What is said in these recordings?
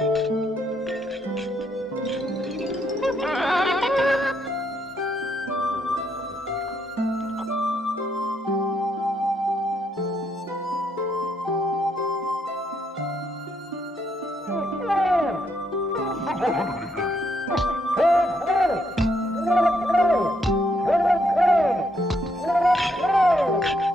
Thank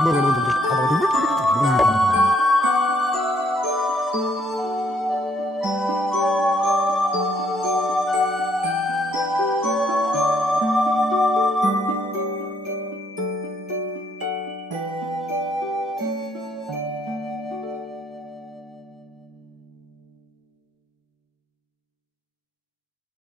No, no, no, no, no.